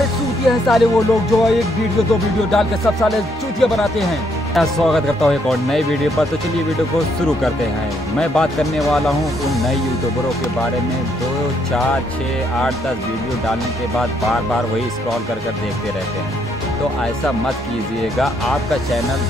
अरे चूतिया है साले वो लोग जो एक वीडियो, दो वीडियो डाल के सब साले चूतिया बनाते हैं। स्वागत करता हूँ एक और नई वीडियो पर। तो चलिए वीडियो को शुरू करते हैं। मैं बात करने वाला हूँ उन नए यूट्यूबरों के बारे में। दो, चार छः आठ, दस वीडियो डालने के बाद बार बार वही स्क्रॉल कर कर देखते रहते हैं। तो ऐसा मत कीजिएगा, आपका चैनल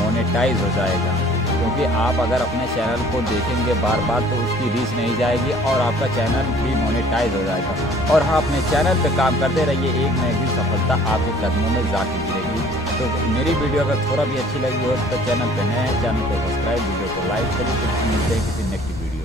मोनेटाइज हो जाएगा। क्योंकि आप अगर अपने चैनल को देखेंगे बार बार तो उसकी रीच नहीं जाएगी और आपका चैनल भी मोनिटाइज हो जाएगा। और हाँ अपने चैनल पर काम करते रहिए, एक न एक सफलता आपके कदमों में जाकर गिरेगी तो मेरी वीडियो अगर थोड़ा भी अच्छी लगी हो तो चैनल पर नए चैनल को सब्सक्राइब, वीडियो को लाइक करिए मिलते हैं किसी नेक्स्ट वीडियो